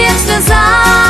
всіх сльозах.